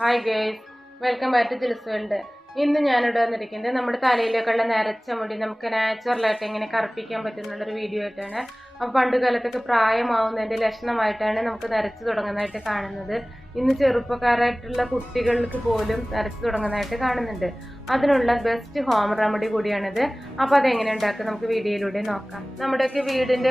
Hi guys welcome back to Jil's world ഇന്ന് ഞാനിവിടെ വന്നിരിക്കുന്നത് നമ്മുടെ തലയിലേക്കുള്ള നരച്ച മുടി നമുക്ക് നാച്ചുറലായിട്ട് എങ്ങനെ കറുപ്പിക്കാൻ പറ്റുന്നുള്ളൊരു വീഡിയോ ആയിട്ടാണ്. അപ്പോൾ പണ്ട് കാലത്തൊക്കെ പ്രായമാവുന്നതിന്റെ ലക്ഷണമായിട്ടാണ് നമുക്ക് നരച്ചു തുടങ്ങുന്നതായിട്ട് കാണുന്നത്. ഇന്ന് ചെറുപ്പക്കാരായിട്ടുള്ള കുട്ടികൾക്ക് പോലും തരച്ചു തുടങ്ങുന്നതായിട്ട് കാണുന്നുണ്ട്. അതിനുള്ള ബെസ്റ്റ് ഹോം റെമഡി കൂടിയാണിത്. അപ്പോൾ അതെങ്ങനെ ഉണ്ടാക്കുക നമുക്ക് വീഡിയോയിലൂടെ നോക്കാം. നമ്മുടെയൊക്കെ വീടിന്റെ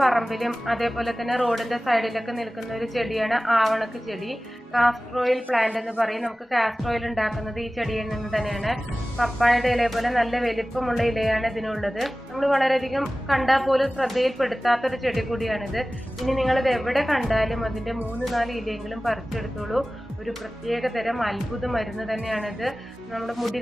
പറമ്പിലും അതേപോലെ തന്നെ റോഡിന്റെ സൈഡിലൊക്കെ നിൽക്കുന്ന ഒരു ചെടിയാണ് ആവണക്ക് ചെടി. കാസ്ട്രോയിൽ പ്ലാന്റ് എന്ന് പറയും. നമുക്ക് കാസ്ട്രോയിൽ ഉണ്ടാക്കുന്നത് ഈ ചെടിയിൽ നിന്ന് തന്നെയാണ്. പപ്പായയുടെ ഇല പോലെ നല്ല വലിപ്പമുള്ള ഇലയാണ് ഇതിനുള്ളത്. നമ്മൾ വളരെയധികം കണ്ടാൽ പോലും ശ്രദ്ധയിൽപ്പെടുത്താത്തൊരു ചെടി കൂടിയാണിത്. ഇനി നിങ്ങളത് എവിടെ കണ്ടാലും അതിന്റെ മൂന്ന് നാല് ഇലയെങ്കിലും പറിച്ചെടുത്തോളൂ. ഒരു പ്രത്യേക തരം അത്ഭുത മരുന്ന് തന്നെയാണിത്. നമ്മുടെ മുടി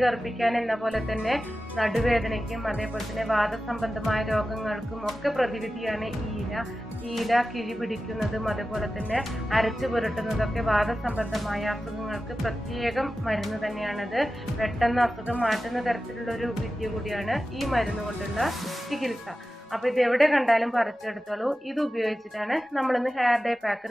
കറുപ്പിക്കാൻ എന്ന പോലെ തന്നെ നടുവേദനയ്ക്കും അതേപോലെ തന്നെ വാദസംബന്ധമായ രോഗങ്ങൾക്കും ഒക്കെ പ്രതിവിധിയാണ് ഈ ഇല ഈ ഇല കിഴി പിടിക്കുന്നതും അതേപോലെ തന്നെ അരച്ചു പുരട്ടുന്നതൊക്കെ വാദസംബന്ധമായ അസുഖങ്ങൾക്ക് പ്രത്യേകം മരുന്ന് തന്നെയാണിത്. പെട്ടെന്ന് അസുഖം മാറ്റുന്ന തരത്തിലുള്ള ഒരു വിദ്യ കൂടിയാണ് ഈ മരുന്ന് കൊണ്ടുള്ള ചികിത്സ. അപ്പൊ ഇത് എവിടെ കണ്ടാലും പറിച്ചെടുത്തോളൂ. ഇത് ഉപയോഗിച്ചിട്ടാണ് നമ്മളിന്ന് ഹെയർ ഡേ പാക്ക്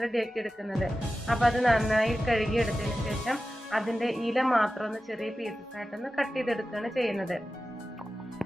റെഡിയാക്കി എടുക്കുന്നത്. അപ്പൊ അത് നന്നായി കഴുകി എടുത്തതിന് ശേഷം അതിന്റെ ഇല മാത്രം ഒന്ന് ചെറിയ പീസസ് ആയിട്ടൊന്ന് കട്ട് ചെയ്തെടുക്കുകയാണ് ചെയ്യുന്നത്.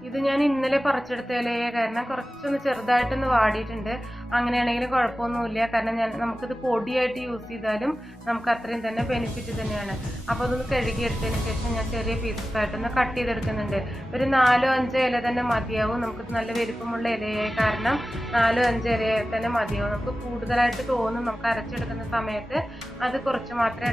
ഇത് ഞാൻ ഇന്നലെ പറിച്ചെടുത്തേലേ കാരണം കുറച്ചൊന്ന് ചെറുതായിട്ടൊന്ന് വാടിയിട്ടുണ്ട്. അങ്ങനെയാണെങ്കിലും കുഴപ്പമൊന്നുമില്ല. കാരണം ഞാൻ നമുക്കിത് പൊടിയായിട്ട് യൂസ് ചെയ്താലും നമുക്ക് അത്രയും തന്നെ ബെനിഫിറ്റ് തന്നെയാണ്. അപ്പോൾ അതൊന്ന് കഴുകിയെടുത്തതിന് ശേഷം ഞാൻ ചെറിയ പീസസ് ആയിട്ടൊന്ന് കട്ട് ചെയ്തെടുക്കുന്നുണ്ട്. ഒരു നാലോ അഞ്ചോ ഇല തന്നെ മതിയാവും. നമുക്ക് നല്ല വലിപ്പമുള്ള ഇലയായി കാരണം നാലോ അഞ്ചോ ഇല തന്നെ മതിയാവും. നമുക്ക് കൂടുതലായിട്ട് തോന്നും നമുക്ക് അരച്ചെടുക്കുന്ന സമയത്ത് അത് കുറച്ച് മാത്രമേ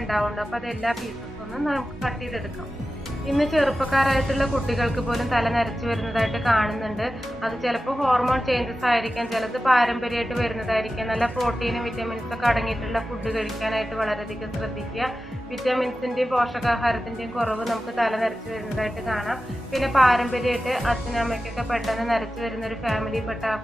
ഉണ്ടാവുള്ളൂ. അപ്പോൾ അത് എല്ലാ പീസസ് ഒന്ന് നമുക്ക് കട്ട് ചെയ്തെടുക്കാം. ഇന്ന് ചെറുപ്പക്കാരായിട്ടുള്ള കുട്ടികൾക്ക് പോലും തല നരച്ചു വരുന്നതായിട്ട് കാണുന്നുണ്ട്. അത് ചിലപ്പോൾ ഹോർമോൺ ചേഞ്ചസ് ആയിരിക്കാം ചിലത് പാരമ്പര്യമായിട്ട് വരുന്നതായിരിക്കാം. നല്ല പ്രോട്ടീനും വിറ്റമിൻസ് ഒക്കെ അടങ്ങിയിട്ടുള്ള ഫുഡ് കഴിക്കാനായിട്ട് വളരെയധികം ശ്രദ്ധിക്കുക. വിറ്റമിൻസിന്റെയും പോഷകാഹാരത്തിന്റെയും കുറവ് നമുക്ക് തല നരച്ചു വരുന്നതായിട്ട് കാണാം. പിന്നെ പാരമ്പര്യമായിട്ട് അച്ഛനമ്മയ്ക്കൊക്കെ പെട്ടെന്ന് നരച്ചു വരുന്ന ഒരു ഫാമിലിയിൽപ്പെട്ട ആ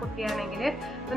കുട്ടിയാണെങ്കിൽ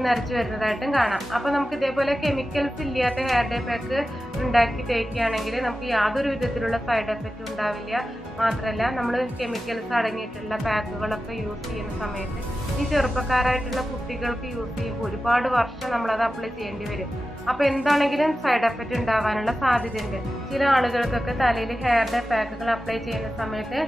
നരച്ചു വരുന്നതായിട്ടും കാണാം. അപ്പോൾ നമുക്ക് ഇതേപോലെ കെമിക്കൽസ് ഇല്ലാത്ത ഹെയർ ഡേ പാക്ക് ഉണ്ടാക്കി തേക്കുകയാണെങ്കിൽ നമുക്ക് യാതൊരു വിധത്തിലുള്ള സൈഡ് എഫക്റ്റും ഉണ്ടാവില്ല. മാത്രമല്ല നമ്മൾ കെമിക്കൽസ് അടങ്ങിയിട്ടുള്ള പാക്കുകളൊക്കെ യൂസ് ചെയ്യുന്ന സമയത്ത് ഈ ചെറുപ്പക്കാരായിട്ടുള്ള കുട്ടികൾക്ക് യൂസ് ചെയ്യുമ്പോൾ ഒരുപാട് വർഷം നമ്മളത് അപ്ലൈ ചെയ്യേണ്ടി വരും. അപ്പോൾ എന്താണെങ്കിലും സൈഡ് എഫക്റ്റ് ഉണ്ടാവാനുള്ള സാധ്യതയുണ്ട്. ചില ആളുകൾക്കൊക്കെ തലയിൽ ഡേ പാക്കുകൾ അപ്ലൈ ചെയ്യുന്ന സമയത്ത്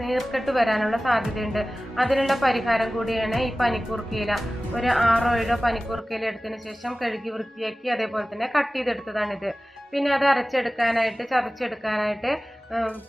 നീർക്കെട്ട് വരാനുള്ള സാധ്യതയുണ്ട്. അതിനുള്ള പരിഹാരം കൂടിയാണ് ഈ പനിക്കൂർക്കയില ഒരു ആറോ ഏഴോ പനിക്കൂർക്കയില എടുത്തതിന് ശേഷം കഴുകി വൃത്തിയാക്കി അതേപോലെ തന്നെ കട്ട് ചെയ്തെടുത്തതാണിത്. പിന്നെ അത് അരച്ചെടുക്കാനായിട്ട് ചതച്ചെടുക്കാനായിട്ട്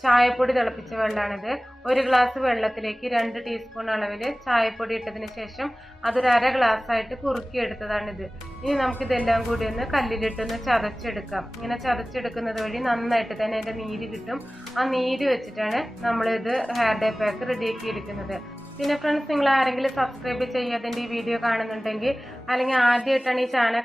ചായപ്പൊടി തിളപ്പിച്ച വെള്ളമാണിത് ഒരു ഗ്ലാസ് വെള്ളത്തിലേക്ക് രണ്ട് ടീസ്പൂൺ അളവിൽ ചായപ്പൊടി ഇട്ടതിന് ശേഷം അതൊരു അര ഗ്ലാസ് ആയിട്ട് കുറുക്കിയെടുത്തതാണിത്. ഇനി നമുക്കിതെല്ലാം കൂടി ഒന്ന് കല്ലിലിട്ടൊന്ന് ചതച്ചെടുക്കാം. ഇങ്ങനെ ചതച്ചെടുക്കുന്നത് വഴി നന്നായിട്ട് തന്നെ അതിന്റെ നീര് കിട്ടും. ആ നീര് വെച്ചിട്ടാണ് നമ്മളിത് ഹെയർ ഡേ പാക്ക് റെഡിയാക്കിയിരിക്കുന്നത്. പിന്നെ ഫ്രണ്ട്സ് നിങ്ങൾ ആരെങ്കിലും സബ്സ്ക്രൈബ് ചെയ്യാതിന്റെ ഈ വീഡിയോ കാണുന്നുണ്ടെങ്കിൽ അല്ലെങ്കിൽ ആദ്യമായിട്ടാണ് ഈ ചാനൽ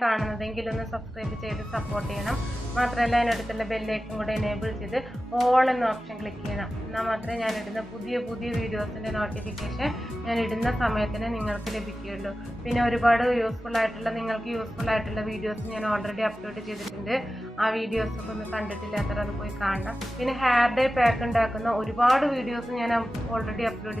കാണുന്നതെങ്കിൽ ഒന്ന് സബ്സ്ക്രൈബ് ചെയ്ത് സപ്പോർട്ട് ചെയ്യണം. മാത്രമല്ല അതിനടുത്തുള്ള ബെല്ലേക്കും കൂടെ എനേബിൾ ചെയ്ത് ഓൾ എന്ന ഓപ്ഷൻ ക്ലിക്ക് ചെയ്യണം. എന്നാൽ മാത്രമേ ഞാൻ ഇടുന്ന പുതിയ പുതിയ വീഡിയോസിന്റെ നോട്ടിഫിക്കേഷൻ ഞാൻ ഇടുന്ന സമയത്തിന് നിങ്ങൾക്ക് ലഭിക്കുകയുള്ളൂ. പിന്നെ ഒരുപാട് യൂസ്ഫുൾ ആയിട്ടുള്ള നിങ്ങൾക്ക് യൂസ്ഫുൾ ആയിട്ടുള്ള വീഡിയോസ് ഞാൻ ഓൾറെഡി അപ്ലോഡ് ചെയ്തിട്ടുണ്ട്. ആ വീഡിയോസ് ഒക്കെ ഒന്ന് കണ്ടിട്ടില്ലാത്തവർ അത് പോയി കാണണം. പിന്നെ ഹെയർ ഡേ പാക്ക് ഉണ്ടാക്കുന്ന ഒരുപാട് വീഡിയോസ് ഞാൻ ഓൾറെഡി അപ്ലോഡ്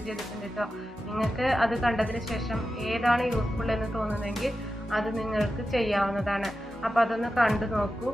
ചെയ്തിട്ടുണ്ട് കേട്ടോ നിങ്ങൾക്ക് അത് കണ്ടതിന് ശേഷം ഏതാണ് യൂസ്ഫുൾ എന്ന് തോന്നുന്നതെങ്കിൽ അത് നിങ്ങൾക്ക് ചെയ്യാവുന്നതാണ്. അപ്പോൾ അതൊന്ന് കണ്ടു നോക്കൂ.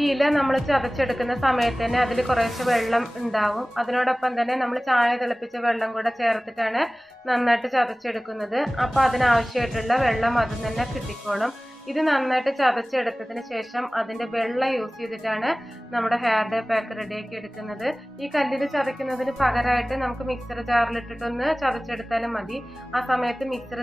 ഈ ഇല നമ്മൾ ചതച്ചെടുക്കുന്ന സമയത്ത് തന്നെ അതിൽ കുറേശ്ശെ വെള്ളം ഉണ്ടാവും. അതിനോടൊപ്പം തന്നെ നമ്മൾ ചായ തിളപ്പിച്ച വെള്ളം കൂടെ ചേർത്തിട്ടാണ് നന്നായിട്ട് ചതച്ചെടുക്കുന്നത്. അപ്പോൾ അതിനാവശ്യമായിട്ടുള്ള വെള്ളം അതിൽ തന്നെ കിട്ടിക്കോളും. ഇത് നന്നായിട്ട് ചതച്ചെടുത്തതിന് ശേഷം അതിന്റെ വെള്ളം യൂസ് ചെയ്തിട്ടാണ് നമ്മുടെ ഹെയർ ഡേ പാക്ക് റെഡിയാക്കി എടുക്കുന്നത്. ഈ കല്ലിൽ ചതയ്ക്കുന്നതിന് പകരമായിട്ട് നമുക്ക് മിക്സർ ജാറിൽ ജാറിലിട്ടിട്ടൊന്ന് ചതച്ചെടുത്താലും മതി. ആ സമയത്ത് മിക്സർ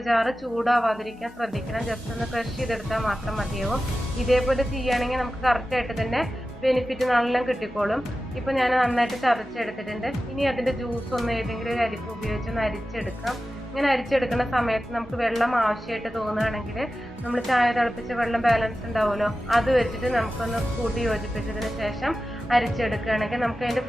ജാറ് ചൂടാവാതിരിക്കാൻ ശ്രദ്ധിക്കണം. ജസ്റ്റ് ഒന്ന് ക്രഷ് ചെയ്തെടുത്താൽ മാത്രം മതിയാവും. ഇതേപോലെ ചെയ്യുകയാണെങ്കിൽ നമുക്ക് കറക്റ്റായിട്ട് തന്നെ ബെനിഫിറ്റ് നല്ല കിട്ടിക്കോളും. ഇപ്പം ഞാൻ നന്നായിട്ട് ചതച്ചെടുത്തിട്ടുണ്ട്. ഇനി അതിന്റെ ജ്യൂസ് ഒന്ന് ഏതെങ്കിലും ഒരു അരിപ്പ് ഉപയോഗിച്ച് ഒന്ന് അരിച്ചെടുക്കാം. ഇങ്ങനെ അരിച്ചെടുക്കുന്ന സമയത്ത് നമുക്ക് വെള്ളം ആവശ്യമായിട്ട് തോന്നുകയാണെങ്കിൽ നമ്മൾ ചായ തിളപ്പിച്ച വെള്ളം ബാലൻസ് ഉണ്ടാവുമല്ലോ? അത് വെച്ചിട്ട് നമുക്കൊന്ന് കൂട്ടി യോജിപ്പിച്ചതിന് ശേഷം അരിച്ചെടുക്കുകയാണെങ്കിൽ നമുക്ക് അതിന്റെ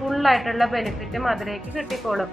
ഫുള്ളായിട്ടുള്ള ബെനിഫിറ്റും അതിലേക്ക് കിട്ടിക്കോളും.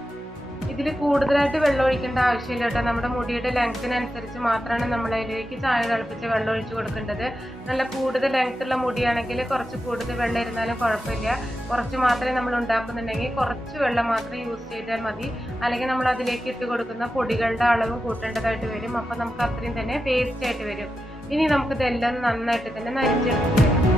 ഇതിൽ കൂടുതലായിട്ട് വെള്ളം ഒഴിക്കേണ്ട ആവശ്യമില്ല കേട്ടോ. നമ്മുടെ മുടിയുടെ ലെങ്ത്തിനനുസരിച്ച് മാത്രമാണ് നമ്മൾ അതിലേക്ക് ചായ തിളപ്പിച്ച് വെള്ളം ഒഴിച്ചു കൊടുക്കേണ്ടത്. നല്ല കൂടുതൽ ലെങ്ത് ഉള്ള മുടിയാണെങ്കിൽ കുറച്ച് കൂടുതൽ വെള്ളം ഇരുന്നാലും കുഴപ്പമില്ല. കുറച്ച് മാത്രമേ നമ്മൾ ഉണ്ടാക്കുന്നുണ്ടെങ്കിൽ കുറച്ച് വെള്ളം മാത്രം യൂസ് ചെയ്താൽ മതി. അല്ലെങ്കിൽ നമ്മൾ അതിലേക്ക് ഇട്ട് കൊടുക്കുന്ന പൊടികളുടെ അളവ് കൂട്ടേണ്ടതായിട്ട് വരും. അപ്പം നമുക്ക് അത്രയും തന്നെ വേസ്റ്റ് ആയിട്ട് വരും. ഇനി നമുക്കിതെല്ലാം നന്നായിട്ട് തന്നെ നരിച്ചെടുത്ത്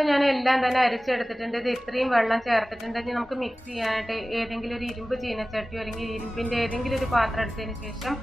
എല്ലാം തന്നെ അരച്ചെടുത്തിട്ടുണ്ട്. ഇത് ഇത്രയും വെള്ളം ചേർത്തിട്ടുണ്ടെങ്കിൽ നമുക്ക് മിക്സ് ചെയ്യാനായിട്ട് ഏതെങ്കിലും ഒരു ഇരുമ്പ് ചീനച്ചട്ടിയോ അല്ലെങ്കിൽ ഇരുമ്പിന്റെ ഏതെങ്കിലും ഒരു പാത്രം എടുത്തതിന് ശേഷം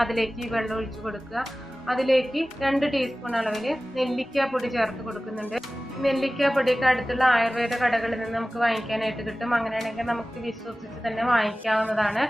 അതിലേക്ക് ഈ വെള്ളം ഒഴിച്ചു കൊടുക്കുക. അതിലേക്ക് രണ്ട് ടീസ്പൂൺ അളവിൽ നെല്ലിക്ക പൊടി ചേർത്ത് കൊടുക്കുന്നുണ്ട്. നെല്ലിക്ക പൊടിയൊക്കെ അടുത്തുള്ള ആയുർവേദ കടകളിൽ നിന്ന് നമുക്ക് വാങ്ങിക്കാനായിട്ട് കിട്ടും. അങ്ങനെയാണെങ്കിൽ നമുക്ക് വിശ്വസിച്ച് തന്നെ വാങ്ങിക്കാവുന്നതാണ്.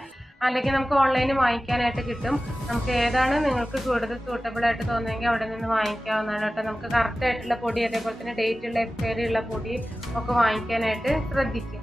അല്ലെങ്കിൽ നമുക്ക് ഓൺലൈനിൽ വാങ്ങിക്കാനായിട്ട് കിട്ടും. നമുക്ക് ഏതാണ് നിങ്ങൾക്ക് കൂടുതൽ സൂട്ടബിൾ ആയിട്ട് തോന്നുമെങ്കിൽ അവിടെ നിന്ന് വാങ്ങിക്കാവുന്നതാണ് കേട്ടോ. നമുക്ക് കറക്റ്റ് ആയിട്ടുള്ള പൊടി അതേപോലെ തന്നെ ഡേറ്റ് ഉള്ള എക്സ്പയറി ഉള്ള പൊടി ഒക്കെ വാങ്ങിക്കാനായിട്ട് ശ്രദ്ധിക്കും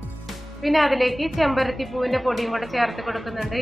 പിന്നെ അതിലേക്ക് ചെമ്പരത്തി പൂവിന്റെ പൊടിയും കൂടെ ചേർത്ത് കൊടുക്കുന്നുണ്ട്.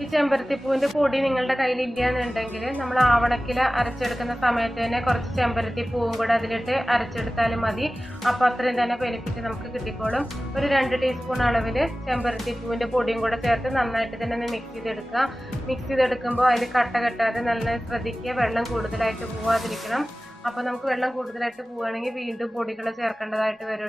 ഈ ചെമ്പരത്തിപ്പൂവിന്റെ പൊടി നിങ്ങളുടെ കയ്യിൽ ഇല്ല എന്നുണ്ടെങ്കിൽ നമ്മൾ ആവണക്കില അരച്ചെടുക്കുന്ന സമയത്ത് തന്നെ കുറച്ച് ചെമ്പരത്തിപ്പൂവും കൂടെ അതിലിട്ട് അരച്ചെടുത്താലും മതി. അപ്പോൾ അത്രയും തന്നെ ബെനിഫിറ്റ് നമുക്ക് കിട്ടിക്കോളും. ഒരു രണ്ട് ടീസ്പൂൺ അളവിൽ ചെമ്പരത്തിപ്പൂവിന്റെ പൊടിയും കൂടെ ചേർത്ത് നന്നായിട്ട് തന്നെ ഒന്ന് മിക്സ് ചെയ്തെടുക്കുക. മിക്സ് ചെയ്തെടുക്കുമ്പോൾ അതിൽ കട്ട കെട്ടാതെ നല്ല ശ്രദ്ധിക്കുക. വെള്ളം കൂടുതലായിട്ട് പോവാതിരിക്കണം. അപ്പോൾ നമുക്ക് വെള്ളം കൂടുതലായിട്ട് പോവുകയാണെങ്കിൽ വീണ്ടും പൊടികൾ ചേർക്കേണ്ടതായിട്ട് വരും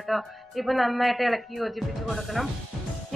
കേട്ടോ ഇപ്പോൾ നന്നായിട്ട് ഇളക്കി യോജിപ്പിച്ച് കൊടുക്കണം.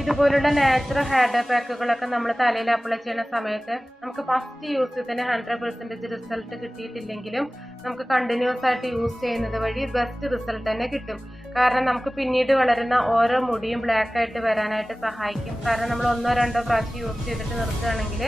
ഇതുപോലുള്ള നാച്ചുറൽ ഹെയർ ഡേ പാക്കുകളൊക്കെ നമ്മൾ തലയിൽ അപ്ലൈ ചെയ്യുന്ന സമയത്ത് നമുക്ക് ഫസ്റ്റ് യൂസ് തന്നെ ഹൺഡ്രഡ് പെർസെന്റേജ് റിസൾട്ട് കിട്ടിയിട്ടില്ലെങ്കിലും നമുക്ക് കണ്ടിന്യൂസ് ആയിട്ട് യൂസ് ചെയ്യുന്നത് വഴി ബെസ്റ്റ് റിസൾട്ട് തന്നെ കിട്ടും. കാരണം നമുക്ക് പിന്നീട് വളരുന്ന ഓരോ മുടിയും ബ്ലാക്ക് ആയിട്ട് വരാനായിട്ട് സഹായിക്കും. കാരണം നമ്മൾ ഒന്നോ രണ്ടോ പ്രാവശ്യം യൂസ് ചെയ്തിട്ട് നിർത്തുകയാണെങ്കിൽ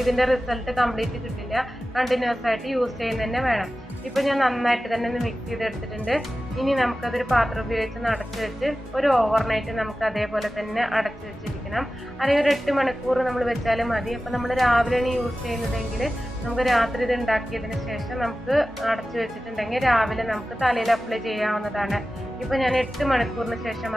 ഇതിന്റെ റിസൾട്ട് കംപ്ലീറ്റ് കിട്ടില്ല. കണ്ടിന്യൂസ് ആയിട്ട് യൂസ് ചെയ്യുന്നതന്നെ വേണം. ഇപ്പം ഞാൻ നന്നായിട്ട് തന്നെ ഒന്ന് മിക്സ് ചെയ്തെടുത്തിട്ടുണ്ട്. ഇനി നമുക്കതൊരു പാത്രം ഉപയോഗിച്ച് അടച്ചു വെച്ച് ഒരു ഓവർനൈറ്റ് നമുക്ക് അതേപോലെ തന്നെ അടച്ചു വെച്ചിരിക്കണം. അല്ലെങ്കിൽ ഒരു എട്ട് മണിക്കൂർ നമ്മൾ വെച്ചാലും മതി. അപ്പം നമ്മൾ രാവിലെയാണ് യൂസ് ചെയ്യുന്നതെങ്കിൽ നമുക്ക് രാത്രി ഇത് ഉണ്ടാക്കിയതിന് ശേഷം നമുക്ക് അടച്ചു വെച്ചിട്ടുണ്ടെങ്കിൽ രാവിലെ നമുക്ക് തലയിൽ അപ്ലൈ ചെയ്യാവുന്നതാണ്. ഇപ്പം ഞാൻ എട്ട് മണിക്കൂറിന് ശേഷം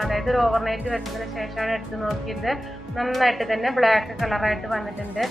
അതായത് ഒരു ഓവർനൈറ്റ് വെച്ചതിന് ശേഷമാണ് എടുത്ത് നോക്കിയത്. നന്നായിട്ട് തന്നെ ബ്ലാക്ക് കളറായിട്ട് വന്നിട്ടുണ്ട്.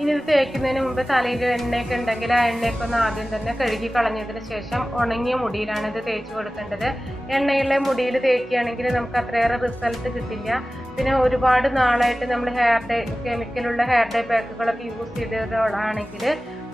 ഇനി ഇത് തേക്കുന്നതിന് മുമ്പ് തലയിൽ എണ്ണയൊക്കെ ഉണ്ടെങ്കിൽ ആ എണ്ണയൊക്കെ ഒന്ന് ആദ്യം തന്നെ കഴുകി കളഞ്ഞതിന് ശേഷം ഉണങ്ങിയ മുടിയിലാണ് ഇത് തേച്ച് കൊടുക്കേണ്ടത്. എണ്ണയുള്ള മുടിയിൽ തേക്കുകയാണെങ്കിൽ നമുക്ക് അത്രയേറെ റിസൾട്ട് കിട്ടില്ല. പിന്നെ ഒരുപാട് നാളായിട്ട് നമ്മൾ ഹെയർ ഡേ കെമിക്കലുള്ള ഹെയർ ഡേ പാക്കുകളൊക്കെ യൂസ് ചെയ്തവരാണെങ്കിൽ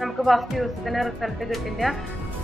നമുക്ക് ഫസ്റ്റ് യൂസ് തന്നെ റിസൾട്ട് കിട്ടില്ല.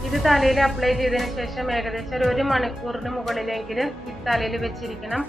ഇത് തലയിൽ അപ്ലൈ ചെയ്തതിന് ശേഷം ഏകദേശം ഒരു മണിക്കൂറിന് മുകളിലെങ്കിലും ഇത് തലയിൽ വെച്ചിരിക്കണം.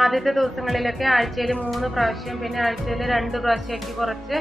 ആദ്യത്തെ ദിവസങ്ങളിലൊക്കെ ആഴ്ചയിൽ മൂന്ന് പ്രാവശ്യം പിന്നെ ആഴ്ചയിൽ രണ്ട് പ്രാവശ്യമൊക്കെ കുറച്ച്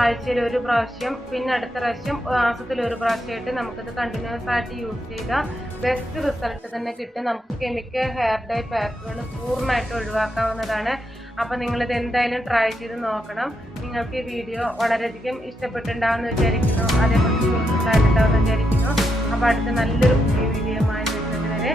ആഴ്ചയിൽ ഒരു പ്രാവശ്യം പിന്നെ അടുത്ത പ്രാവശ്യം മാസത്തിൽ ഒരു പ്രാവശ്യമായിട്ട് നമുക്കിത് കണ്ടിന്യൂസ് ആയിട്ട് യൂസ് ചെയ്താൽ ബെസ്റ്റ് റിസൾട്ട് തന്നെ കിട്ടും. നമുക്ക് കെമിക്കൽ ഹെയർ ഡൈ പാക്കുകൾ പൂർണമായിട്ട് ഒഴിവാക്കാവുന്നതാണ്. അപ്പോൾ ഇത് എന്തായാലും ട്രൈ ചെയ്ത് നോക്കണം. നിങ്ങൾക്ക് ഈ വീഡിയോ വളരെയധികം ഇഷ്ടപ്പെട്ടിട്ടുണ്ടാവുമെന്ന് വിചാരിക്കുന്നു. അതേപോലെ യൂസ്ഫുള്ളായിട്ടുണ്ടാവുമെന്ന് വിചാരിക്കുന്നു. അപ്പോൾ അടുത്ത നല്ലൊരു വീഡിയോ ആയി വരുന്നത് വരെ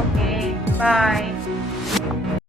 ഓക്കെ ബൈ